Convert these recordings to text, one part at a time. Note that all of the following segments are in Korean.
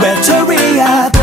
외톨이야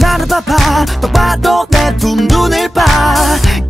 나를 바빠. 똑바로 내두 눈을 봐.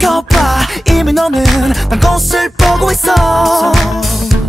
거봐 이미 너는 난 곳을 보고 있어.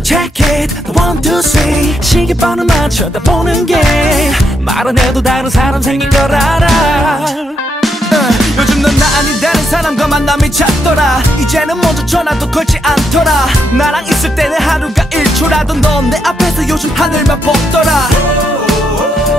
Check it one two three. 시계번호만 쳐다보는 게 말 안 해도 다른 사람 생긴 걸 알아. 어, 요즘 넌 나 아닌 다른 사람과 만남이 잦더라. 이제는 먼저 전화도 걸지 않더라. 나랑 있을 때는 하루가 1초라도 넌 내 앞에서 요즘 하늘만 보더라.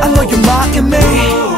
I know you're mocking me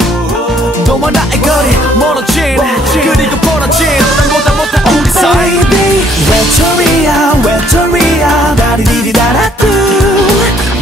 너와 나의 거리 멀어진 그리고 벌어진 보다 못한 우리 사이 Baby 외톨이야 외톨이야 다리디리다라뚜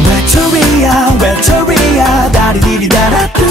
외톨이야 외톨이야 다리디리다라뚜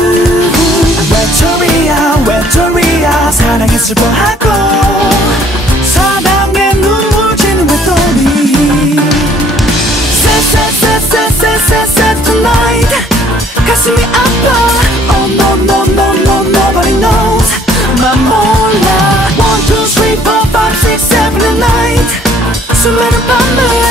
외톨이야 외톨이야 사랑에 슬퍼하고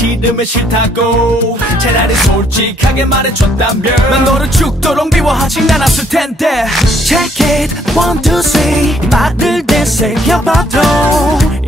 싫으면 싫다고. 차라리 솔직하게 말해줬다면. 난 너를 죽도록 미워하진 않았을 텐데. Check it. One two three. 말을 되새겨봐도.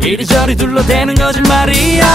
이리저리 둘러대는 거짓말이야.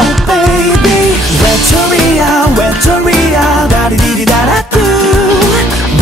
Oh baby. 외톨이야 외톨이야 다리디리다라뚜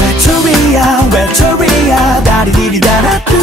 외톨이야 외톨이야 다리디리다라뚜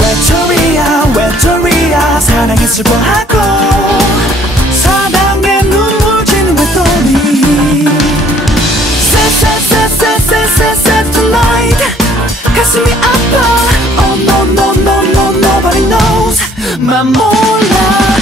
외톨이야 외톨이야 사랑에 슬퍼하고 가슴이 아파 Oh no no no no nobody knows 난 몰라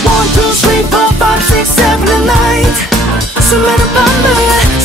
One two three four five six seven and nine 수많은 밤을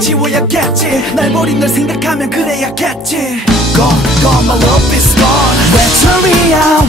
지워야겠지. 날 버린 널 생각하면 그래야겠지. Gone, gone, my love is gone. 외톨이야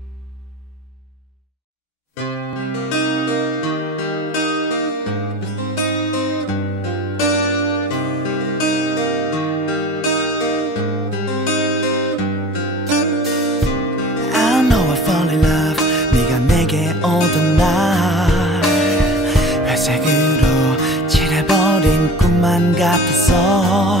갈색으로 칠해버린 꿈만 같았어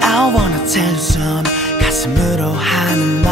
I wanna tell you some 가슴으로 하는 말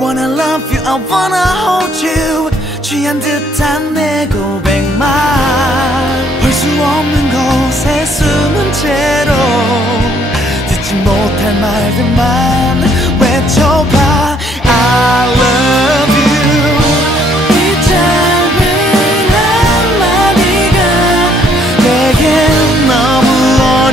Wanna love you, I wanna hold you 취한 듯한 내 고백만 볼 수 없는 곳에 숨은 채로 듣지 못할 말들만 외쳐봐 I love you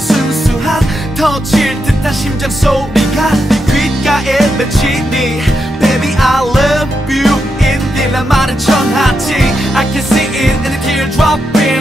순수한 터질 듯한 심장 소리가 네 귓가에 맺히니 Baby I love you 인딜란 말은 전하지 I can see it in the teardrop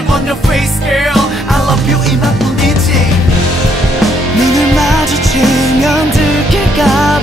on your face girl I love you 이만뿐이지 눈을 마주치면 들킬까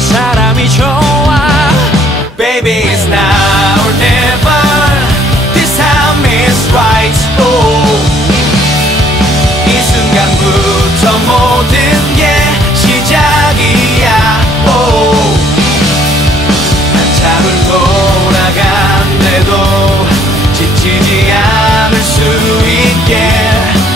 사람이 좋아 Baby it's now or never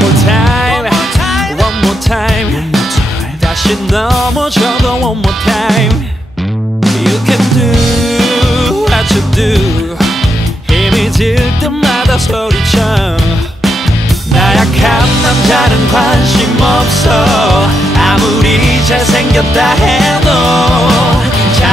More time, one more time, 다시 넘어져도 one more time You can do what you do 힘이 들 때마다 소리쳐 나약한 남자는 관심 없어 아무리 잘생겼다 해도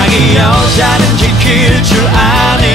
이 여자는 지킬 줄 아는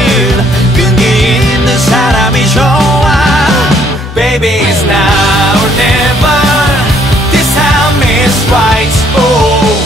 Baby it's now or never This time is right oh.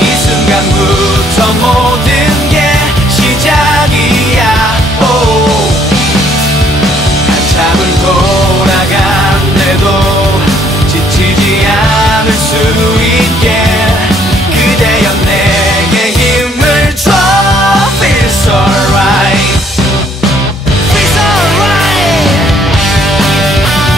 이 순간부터 모든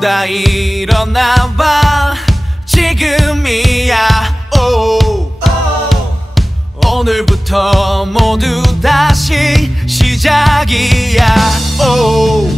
다 일어나봐 지금이야 오. 오늘부터 모두 다시 시작이야 오.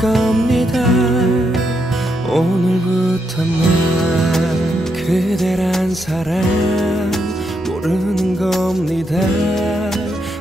겁니다. 오늘부터 난 그대란 사람 모르는 겁니다.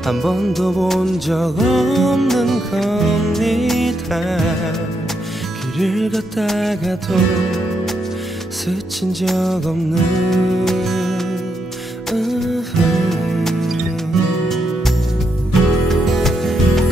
한 번도 본 적 없는 겁니다. 길을 걷다가도 스친 적 없는.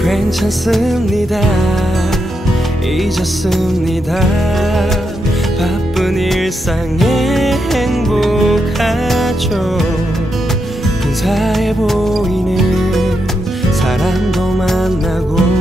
괜찮습니다 잊었습니다. 바쁜 일상에 행복하죠. 근사해 보이는 사람도 만나고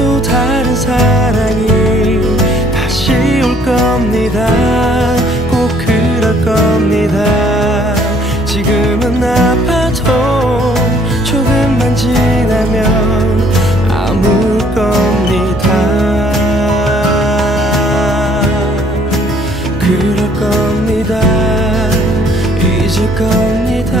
잊을 겁니다.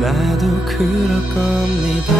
나도 그럴 겁니다.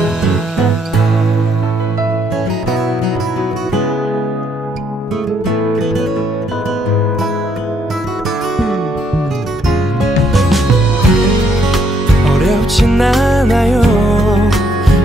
어렵진 않아요.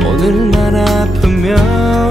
오늘만 아프면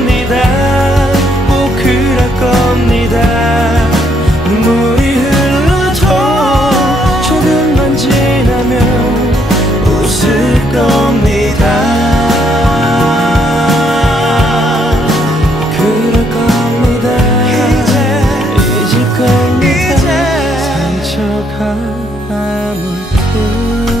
I'm a fool